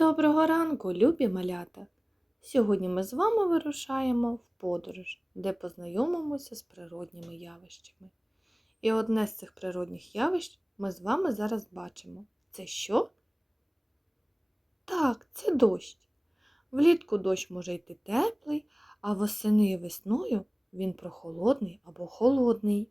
Доброго ранку, любі малята! Сьогодні ми з вами вирушаємо в подорож, де познайомимося з природніми явищами. І одне з цих природних явищ ми з вами зараз бачимо. Це що? Так, це дощ. Влітку дощ може йти теплий, а восени і весною він прохолодний або холодний.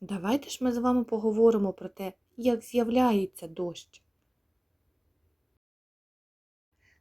Давайте ж ми з вами поговоримо про те, як з'являється дощ.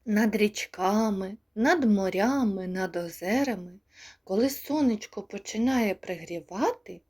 Над річками, над морями, над озерами, коли сонечко починає пригрівати,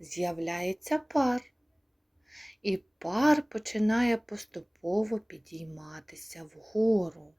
з'являється пар. І пар починає поступово підійматися вгору.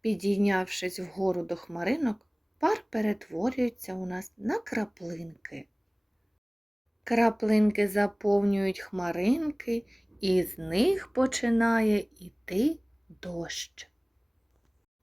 Підійнявшись вгору до хмаринок, пар перетворюється у нас на краплинки. Краплинки заповнюють хмаринки, і з них починає йти дощ.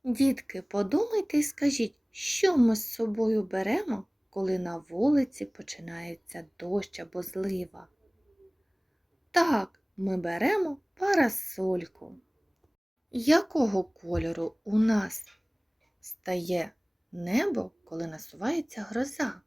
Дітки, подумайте і скажіть, що ми з собою беремо, коли на вулиці починається дощ або злива? Так, ми беремо парасольку. Якого кольору у нас стає небо, коли насувається гроза?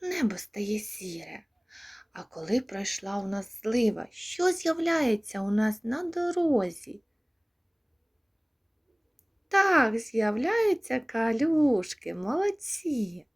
Небо стає сіре. А коли пройшла у нас злива, що з'являється у нас на дорозі? Так, з'являються калюшки, молодці.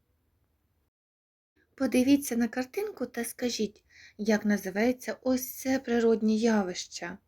Подивіться на картинку та скажіть, як називається ось це природні явище.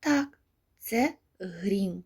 Так, це грім,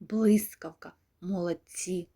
блискавка, молодці.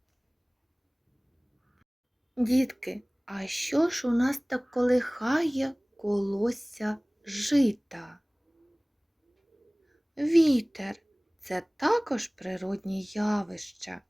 Дітки, а що ж у нас так колихає колосся жита? Вітер це також природні явища.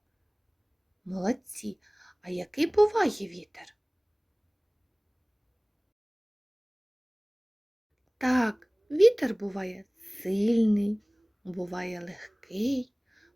Молодці, а який буває вітер? Так, вітер буває сильний, буває легкий,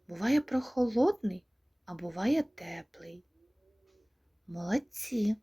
буває прохолодний, а буває теплий. Молодці.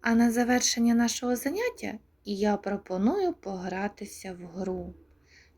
А на завершення нашого заняття я пропоную погратися в гру.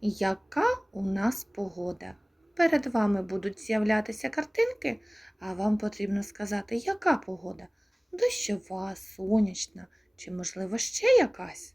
Яка у нас погода? Перед вами будуть з'являтися картинки, а вам потрібно сказати, яка погода? Дощова, сонячна чи, можливо, ще якась?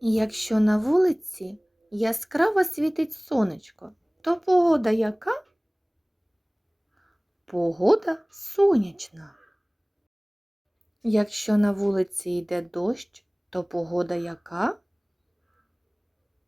Якщо на вулиці яскраво світить сонечко, то погода яка? Погода сонячна. Якщо на вулиці йде дощ, то погода яка?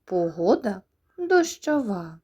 Погода дощова.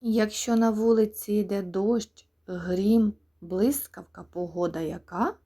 Якщо на вулиці йде дощ, грім, блискавка, погода яка?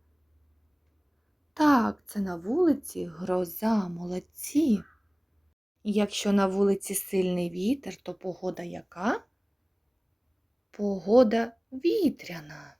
Так, це на вулиці гроза, молодці. Якщо на вулиці сильний вітер, то погода яка? Погода вітряна.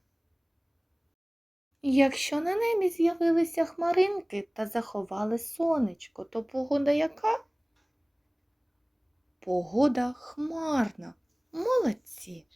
Якщо на небі з'явилися хмаринки та заховали сонечко, то погода яка? Погода хмарна. Молодці.